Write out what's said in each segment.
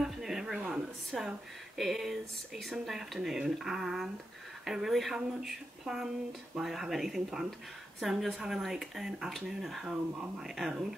Good afternoon everyone. So it is a Sunday afternoon and I don't really have much planned. Well I don't have anything planned. So I'm just having like an afternoon at home on my own.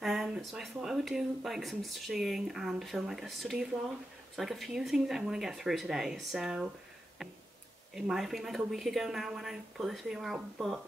Um, so I thought I would do like some studying and film like a study vlog. So like a few things I want to get through today. So it might have been like a week ago now when I put this video out but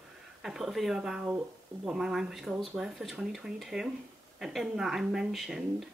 I put a video about what my language goals were for 2022 and in that I mentioned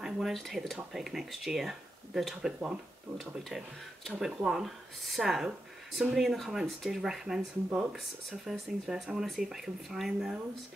I wanted to take the TOPIK next year, the TOPIK one, not the TOPIK two, the TOPIK one. So somebody in the comments did recommend some books. So first things first, I want to see if I can find those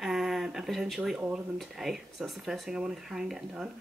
um, and potentially order them today. So that's the first thing I want to try and get done.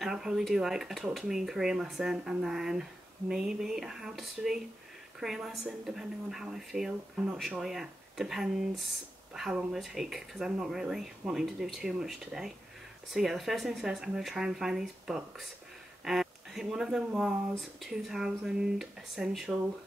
And I'll probably do like a talk to me in Korean lesson and then maybe a how to study Korean lesson depending on how I feel. I'm not sure yet. Depends how long they take because I'm not really wanting to do too much today. So yeah, the first thing first, I'm going to try and find these books. Um, I think one of them was 2000 Essential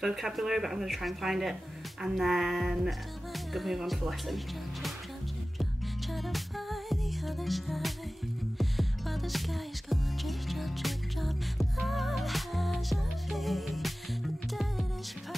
Vocabulary, but I'm going to try and find it and then go move on to the lesson.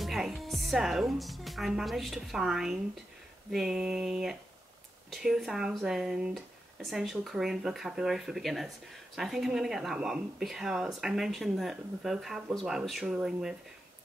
Okay, so I managed to find the 2000 Essential Korean Vocabulary for Beginners. So I think I'm going to get that one because I mentioned that the vocab was what I was struggling with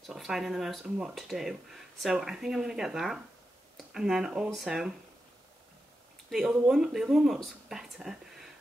sort of finding the most and what to do. So I think I'm going to get that. And then also the other one, the other one looks better.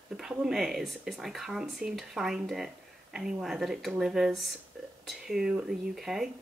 The problem is, is I can't seem to find it anywhere that it delivers to the UK.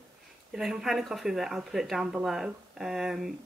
If I can find a copy of it, I'll put it down below. Um,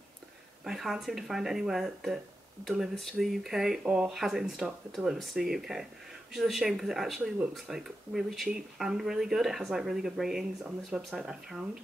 I can't seem to find anywhere that delivers to the UK or has it in stock that delivers to the UK which is a shame because it actually looks like really cheap and really good. It has like really good ratings on this website I found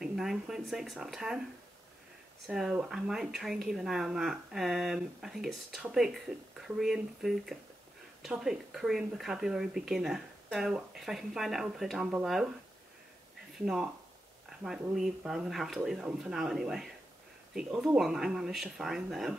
like 9.6 out of 10 so I might try and keep an eye on that. Um, I think it's TOPIK Korean TOPIK Korean vocabulary beginner. So if I can find it I'll put it down below. If not I might leave but I'm gonna have to leave that one for now anyway. The other one that I managed to find though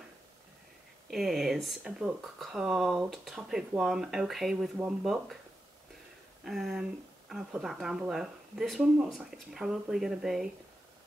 is a book called TOPIK One Okay with One Book. Um, I'll put that down below. This one looks like it's probably going to be,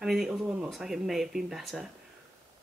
I mean the other one looks like it may have been better.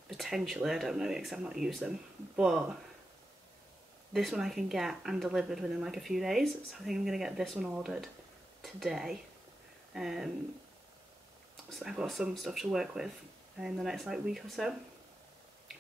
Potentially, I don't know because I've not used them. But this one I can get and delivered within like a few days. So I think I'm going to get this one ordered today. Um, so I've got some stuff to work with in the next like week or so.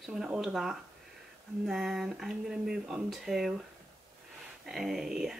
So I'm going to order that and then I'm going to move on to a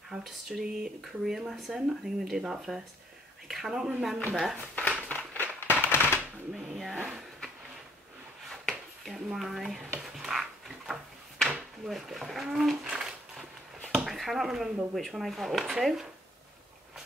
how to study Korean lesson. I think I'm going to do that first. I cannot remember. Let me uh, get my workbook out. I cannot remember which one I got up to.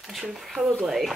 I should have probably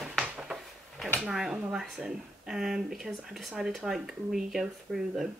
kept an eye on the lesson um, because I've decided to like re-go through them.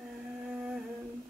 Um,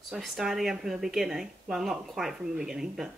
so I started again from the beginning. Well, not quite from the beginning, but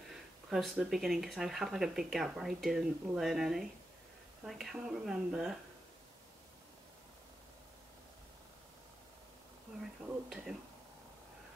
close to the beginning because I had like a big gap where I didn't learn any. But I cannot remember where I got up to.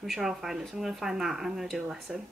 I'm sure I'll find it. So I'm going to find that and I'm going to do a lesson.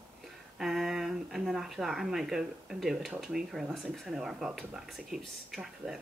Um, and then after that I might go and do a talk to me Korean lesson because I know where I've got up to that because it keeps track of it.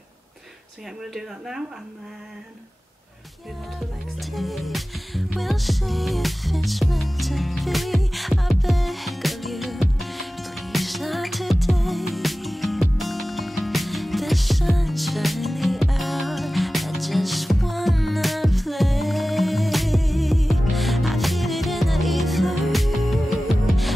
So yeah, I'm going to do that now and then move on to the next thing. We'll see if it's meant to be.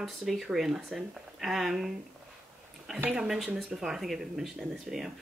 How to Study Korean lesson. Um, I think I've mentioned this before, I think I've even mentioned it in this video.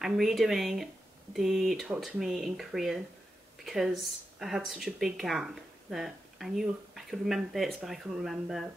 I'm redoing the Talk to Me in Korean because I had such a big gap that I knew I could remember bits but I couldn't remember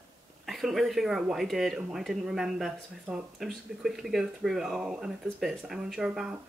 I couldn't really figure out what I did and what I didn't remember so I thought I'm just going to quickly go through it all and if there's bits that I'm unsure about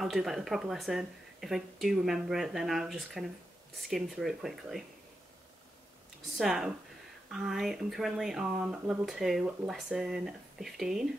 I'll do like the proper lesson if I do remember it then I'll just kind of skim through it quickly so I am currently on level 2 lesson 15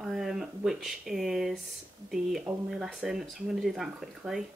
um, which is the only lesson. So I'm going to do that quickly.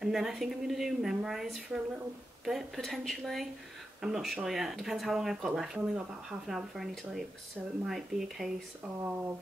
And then I think I'm going to do Memrise for a little bit, potentially. I'm not sure yet. Depends how long I've got left. I've only got about half an hour before I need to leave. So it might be a case of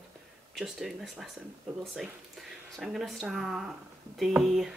just doing this lesson, but we'll see. So I'm going to start the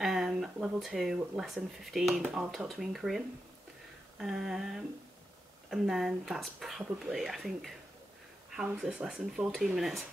um, level 2 lesson 15 of Talk to Me in Korean. Um, and then that's probably, I think, how long's this lesson? 14 minutes.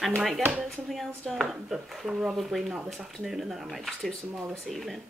I might get a bit of something else done, but probably not this afternoon, and then I might just do some more this evening.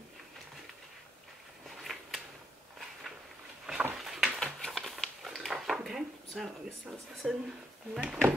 Okay, so I guess that's lesson next.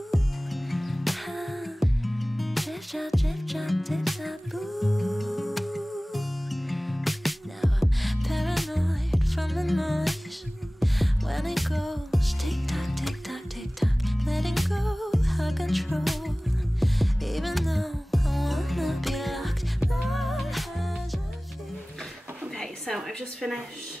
So I've just finished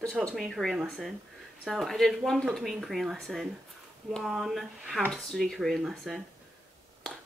the Talk to Me in Korean lesson. So I did one Talk to Me in Korean lesson, one How to Study Korean lesson.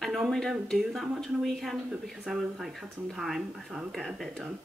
I normally don't do that much on a weekend, but because I was like had some time, I thought I would get a bit done.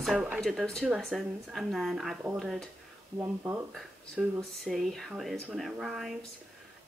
So I did those two lessons and then I've ordered one book, so we will see how it is when it arrives.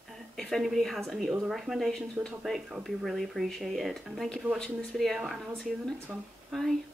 Uh, if anybody has any other recommendations for the TOPIK, that would be really appreciated. And thank you for watching this video and I will see you in the next one. Bye!